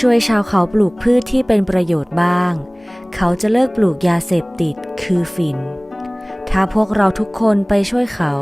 ช่วยชาวเขาปลูกพืชที่เป็นประโยชน์บ้าง เขาจะเลิกปลูกยาเสพติดคือฝิ่น ถ้าพวกเราทุกคนไปช่วยเขา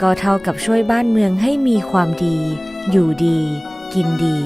ก็เท่ากับช่วยบ้านเมืองให้มีความดี อยู่ดี กินดี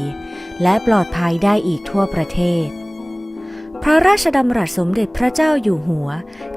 และปลอดภัยได้อีกทั่วประเทศ พระราชดำรัสสมเด็จพระเจ้าอยู่หัว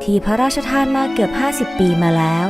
ที่พระราชทานมาเกือบ 50 ปีมาแล้ว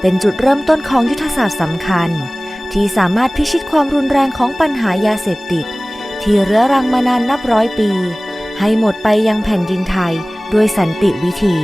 เป็นจุดเริ่มต้นของยุทธศาสตร์สำคัญ ที่สามารถพิชิตความรุนแรงของปัญหายาเสพติด ที่เรื้อรังมานานนับร้อยปี ให้หมดไปยังแผ่นดินไทยด้วยสันติวิธี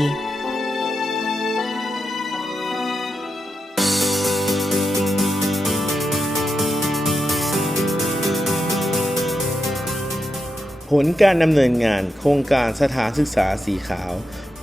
ผลการดำเนินงานโครงการสถานศึกษาสีขาว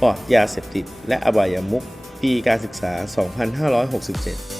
ปลอดยาเสพติด และอบายมุขปีการศึกษา 2567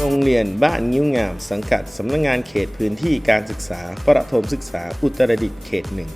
โรงเรียนบ้านงิ้วงาม สังกัดสำนักงงานเขตพื้นที่การศึกษา ประถมศึกษาอุตรดิตถ์เขตหนึ่ง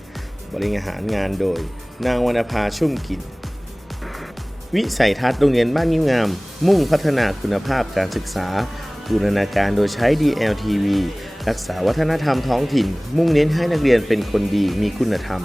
บริหารงานโดย นางวรรณภาชุ่มกิน วิสัยทัศน์โรงเรียนบ้านนิ้วงาม มุ่งพัฒนาคุณภาพการศึกษาบูรณาการโดยใช้ DLTV รักษาวัฒนธรรมท้องถิ่น มุ่งเน้นให้นักเรียนเป็นคนดีมีคุณธรรม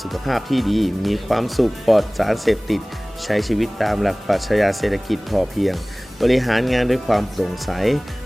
สุขภาพที่ดีมีความสุขปลอดสารเสพติด ใช้ชีวิตตามหลักปรัชญาเศรษฐกิจพอเพียง บริหารงานด้วยความโปร่งใส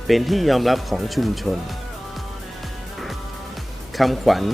เป็นที่ยอมรับของชุมชนคำขวัญ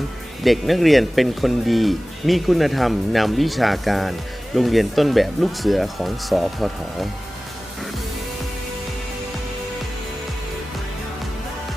เด็กนักเรียนเป็นคนดี มีคุณธรรมนำวิชาการ โรงเรียนต้นแบบลูกเสือของสอพท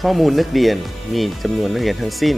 ข้อมูลนักเรียนมีจำนวนนักเรียนทั้งสิ้น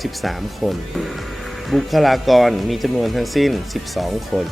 83 คน บุคลากรมีจำนวนทั้งสิ้น 12 คน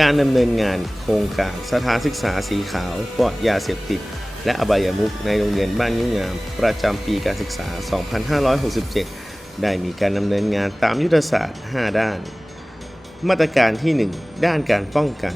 การดำเนินงานโครงการสถานศึกษาสีขาวปลอดยาเสพติด และอบายมุขในโรงเรียนบ้านยิ้วงาม ประจำปีการศึกษา 2567 ได้มีการดำเนินงานตามยุทธศาสตร์ 5 ด้าน มาตรการที่ 1 ด้านการป้องกัน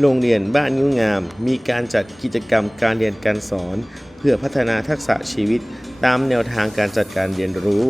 โรงเรียนบ้านยิ้วงาม มีการจัดกิจกรรมการเรียนการสอน เพื่อพัฒนาทักษะชีวิต ตามแนวทางการจัดการเรียนรู้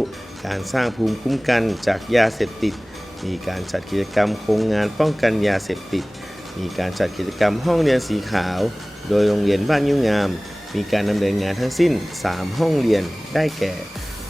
การสร้างภูมิคุ้มกันจากยาเสพติด มีการจัดกิจกรรมโครงงานป้องกันยาเสพติด มีการจัดกิจกรรมห้องเรียนสีขาว โดยโรงเรียนบ้านยิ้วงาม มีการดำเนินงานทั้งสิ้น 3 ห้องเรียนได้แก่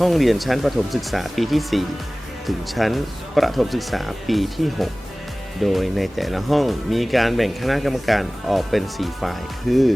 ห้องเรียนชั้นประถมศึกษาปีที่ 4 ถึงชั้นประถมศึกษาปีที่ 6 โดยในแต่ละห้องมีการแบ่งคณะกรรมการออกเป็น 4 ฝ่าย คือ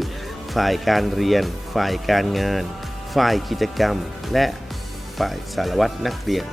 ฝ่ายการเรียน ฝ่ายการงาน ฝ่ายกิจกรรม และฝ่ายสารวัตรนักเรียน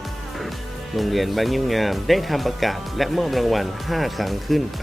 โรงเรียนบานยิ้วงามได้ทำประกาศและมอบรางวัล 5 ครั้งขึ้นไป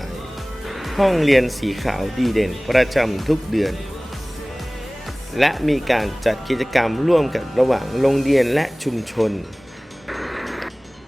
ห้องเรียนสีขาวดีเด่นประจำทุกเดือน และมีการจัดกิจกรรมร่วมกันระหว่างโรงเรียนและชุมชน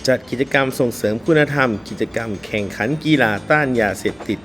จัดกิจกรรมส่งเสริมคุณธรรม กิจกรรมแข่งขันกีฬาต้านยาเสพติด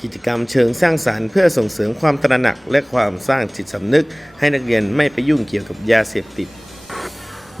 กิจกรรมเชิงสร้างสารรค์เพื่อส่งเสริมความตระหนักและความสร้างจิตสำนึก ให้นักเรียนไม่ไปยุ่งเกี่ยวกับยาเสพติด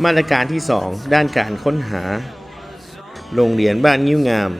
มาตรการที่ 2 ด้านการค้นหา โรงเรียนบ้านงิ้วงาม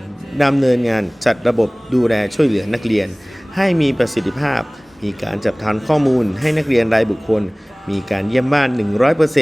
ดำเนินงานจัดระบบดูแลช่วยเหลือนักเรียน ให้มีประสิทธิภาพ มีการจับทานข้อมูลให้นักเรียนรายบุคคล มีการเยี่ยมบ้าน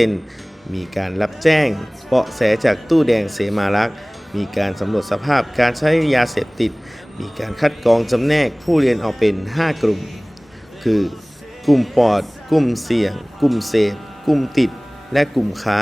100%มีการรับแจ้งเบาะแสจากตู้แดงเสมารักษ์มีการสำรวจสภาพการใช้ยาเสพติด มีการคัดกรองจำแนกผู้เรียนออกเป็น 5 กลุ่ม คือ กลุ่มปอด กลุ่มเสี่ยง กลุ่มเสพ กลุ่มติด และกลุ่มค้า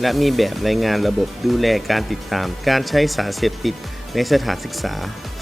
และมีแบบรายงานระบบดูแลการติดตาม การใช้สารเสพติดในสถานศึกษา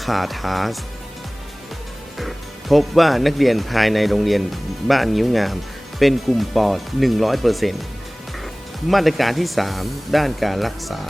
คาทาสพบว่านักเรียนภายในโรงเรียนบ้านนิ้วงาม เป็นกลุ่มปอด 100%มาตรการที่ 3 ด้านการรักษา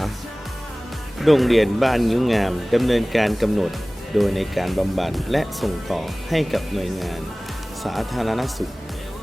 โรงเรียนบ้านนิ้วงามดำเนินการกำหนดโดยในการบำบัดและส่งต่อให้กับหน่วยงาน สาธารณสุข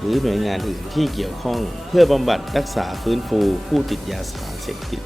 หรือหน่วยงานอื่นที่เกี่ยวข้อง เพื่อบำบัดรักษาฟื้นฟูผู้ติดยาสารเสพติด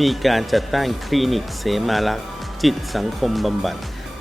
มีการจัดตั้งคลินิกเสมาลักษ์จิตสังคมบำบัด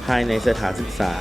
ภายในสถานศึกษา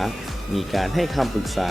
มีการให้คำปรึกษา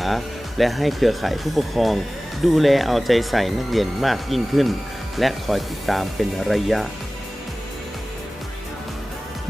และให้เครือข่ายผู้ปกครอง ดูแลเอาใจใส่นักเรียนมากยิ่งขึ้น และคอยติดตามเป็นระยะ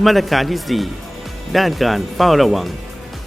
มาตรการที่ 4 ด้านการเฝ้าระวัง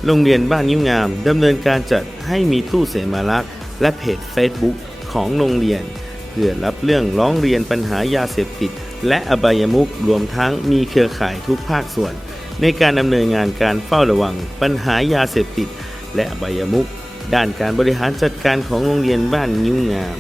โรงเรียนบ้านยิ้วงามดำเนินการจัดให้มีตู้เสมาลักษ์และเพจ Facebook ของโรงเรียน เพื่อรับเรื่องร้องเรียนปัญหายาเสพติด และอบายมุขรวมทั้งมีเครือข่ายทุกภาคส่วน ในการดำเนินงานการเฝ้าระวัง ปัญหายาเสพติด และอบายมุขด้านการบริหารจัดการของโรงเรียนบ้านนิ้วงาม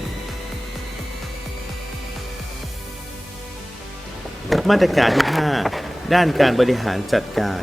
มาตรการที่ 5 ด้านการบริหารจัดการ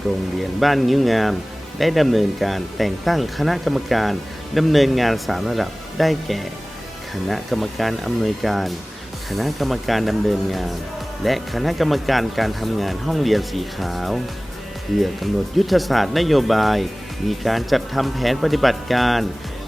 โรงเรียนบ้านนิ้วงาม ได้ดำเนินการแต่งตั้งคณะกรรมการดำเนินงานสามระดับได้แก่ คณะกรรมการอำนวยการ คณะกรรมการดำเนินงาน และคณะกรรมการการทำงานห้องเรียนสีขาว เพื่อกำหนดยุทธศาสตร์นโยบาย มีการจัดทำแผนปฏิบัติการ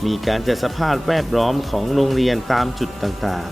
มีการจัดสภาพแวดล้อมของโรงเรียนตามจุดต่าง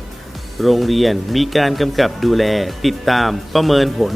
ๆโรงเรียนมีการกำกับดูแล ติดตามประเมินผล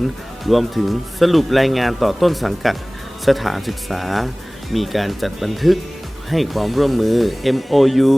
รวมถึงสรุปรายงานต่อต้นสังกัดสถานศึกษา มีการจัดบันทึกให้ความร่วมมือ MOU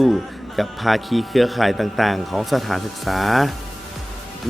กับภาคีเครือข่ายต่างๆ ของสถานศึกษา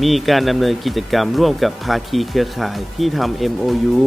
มีการดำเนินกิจกรรมร่วมกับภาคีเครือข่ายที่ทำ MOU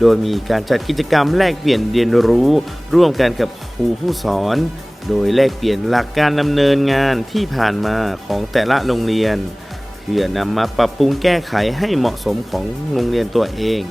โดยมีการจัดกิจกรรมแลกเปลี่ยนเรียนรู้ร่วมกันกับครูผู้สอน โดยแลกเปลี่ยนหลักการดำเนินงานที่ผ่านมาของแต่ละโรงเรียน เพื่อนำมาปรับปรุงแก้ไขให้เหมาะสมของโรงเรียนตัวเอง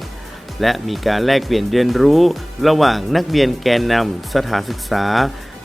และมีการแลกเปลี่ยนเรียนรู้ ระหว่างนักเรียนแกนนำสถานศึกษา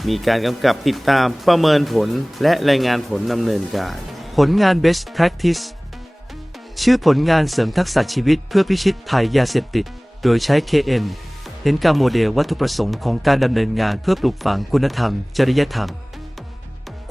มีการกำกับติดตามประเมินผลและรายงานผลดำเนินการ ผลงาน Best Practice ชื่อผลงานเสริมทักษะชีวิตเพื่อพิชิตภัยยาเสพติด โดยใช้ KM เห็นการโมเดลวัตถุประสงค์ของการดำเนินงานเพื่อปลูกฝังคุณธรรม จริยธรรม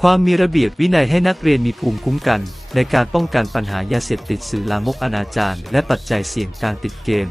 ความมีระเบียบวินัยให้นักเรียนมีภูมิคุ้มกัน ในการป้องกันปัญหายาเสพติดสื่อลามกอนาจารและปัจจัยเสี่ยงการติดเกม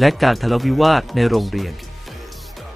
และการทะเลาะวิวาทในโรงเรียน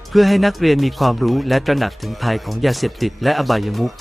เพื่อให้นักเรียนมีความรู้และตระหนักถึงภัยของยาเสพติดและอบายมุข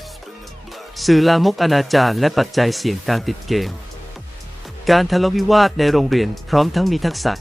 สื่อลามกอนาจารและปัจจัยเสี่ยงการติดเกม การทะเลาะวิวาทในโรงเรียนพร้อมทั้งมีทักษะ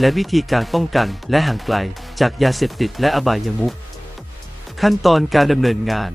และวิธีการป้องกันและห่างไกล จากยาเสพติดและอบายมุขขั้นตอนการดำเนินงาน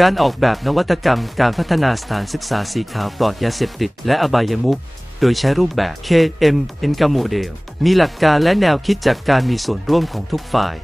การออกแบบนวัตกรรมการพัฒนาสถานศึกษาสีขาวปลอดยาเสพติดและอบายมุขโดยใช้รูปแบบ KM e n g a Model มีหลักการและแนวคิดจากการมีส่วนร่วมของทุกฝ่าย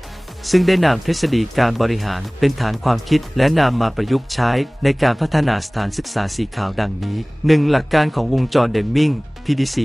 ซึ่งได้นำทฤษฎีการบริหารเป็นฐานความคิดและนำมาประยุกต์ใช้ในการพัฒนาสถานศึกษาสีขาวดังนี้ 1. หลักการของวงจรเดมมิง PDC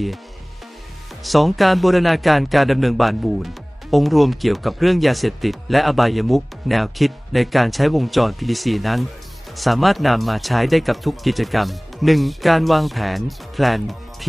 2. การบูรณาการการดำเนินบานบูน องค์รวมเกี่ยวกับเรื่องยาเสพติด และอบายมุขแนวคิดในการใช้วงจร PDC นั้น สามารถนำมาใช้ได้กับทุกกิจกรรม 1. การวางแผน Plan P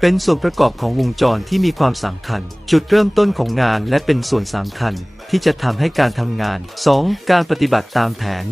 เป็นส่วนประกอบของวงจรที่มีความสำคัญ จุดเริ่มต้นของงานและเป็นส่วนสำคัญที่จะทำให้การทำงาน 2. การปฏิบัติตามแผน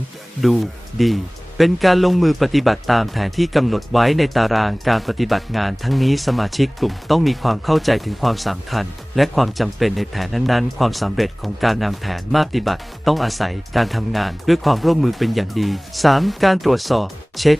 ดูดี เป็นการลงมือปฏิบัติตามแผนที่กำหนดไว้ในตารางการปฏิบัติงานทั้งนี้สมาชิกกลุ่มต้องมีความเข้าใจถึงความสำคัญ และความจำเป็นในแผนนั้นๆ ความสำเร็จของการนำแผนมาปฏิบัติ ต้องอาศัยการทำงานด้วยความร่วมมือเป็นอย่างดี 3. การตรวจสอบ เช็ค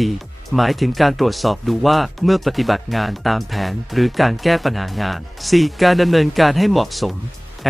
4. หมายถึงการตรวจสอบดูว่าเมื่อปฏิบัติงานตามแผนหรือการแก้ปัญหางาน 4. การดำเนินการให้เหมาะสม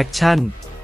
Action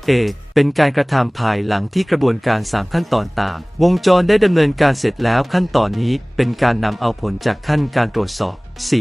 A เป็นการกระทำภายหลังที่กระบวนการ 3 ขั้นตอนตาม วงจรได้ดำเนินการเสร็จแล้วขั้นตอนนี้เป็นการนำเอาผลจากขั้นการตรวจสอบ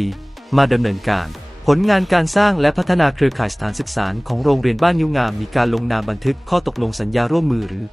4. มาดำเนินการ ผลงานการสร้างและพัฒนาเครือข่ายสถานศึกษาของโรงเรียนบ้านยิ้วงามมีการลงนามบันทึกข้อตกลงสัญญาร่วมมือหรือ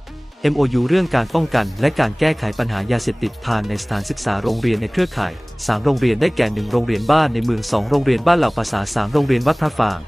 MOU เรื่องการป้องกันและการแก้ไขปัญหายาเสพติดผ่านในสถานศึกษาโรงเรียนในเครือข่าย 3 โรงเรียนได้แก่ 1 โรงเรียนบ้านในเมือง 2 โรงเรียนบ้านเหล่าภาษา 3 โรงเรียนวัดพระฟาง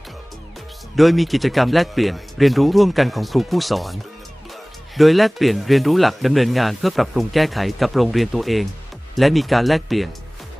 โดยมีกิจกรรมแลกเปลี่ยนเรียนรู้ร่วมกันของครูผู้สอน โดยแลกเปลี่ยนเรียนรู้หลักดำเนินงานเพื่อปรับปรุงแก้ไขกับโรงเรียนตัวเอง และมีการแลกเปลี่ยน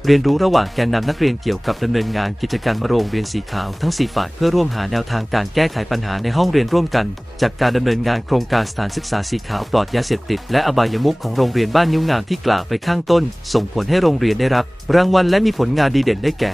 เรียนรู้ระหว่างแกนนำนักเรียนเกี่ยวกับดำเนินงานกิจการมโรงเรียนสีขาวทั้ง 4 ฝ่ายเพื่อร่วมหาแนวทางการแก้ไขปัญหาในห้องเรียนร่วมกัน จากการดำเนินงานโครงการสถานศึกษาสีขาวปลอดยาเสพติด และอบายมุขของโรงเรียนบ้านนิ้วงามที่กล่าวไปข้างต้น ส่งผลให้โรงเรียนได้รับ รางวัลและมีผลงานดีเด่นได้แก่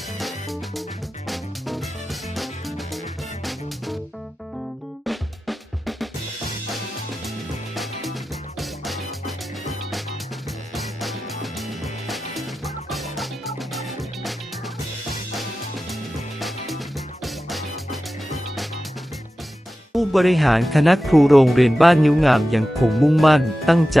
ผู้บริหารคณะครูโรงเรียนบ้านนิ้วงามยังคงมุ่งมั่นตั้งใจ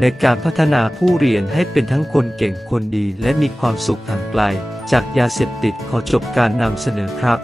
ในการพัฒนาผู้เรียนให้เป็นทั้งคนเก่งคนดีและมีความสุขห่างไกล จากยาเสพติดขอจบการนำเสนอครับ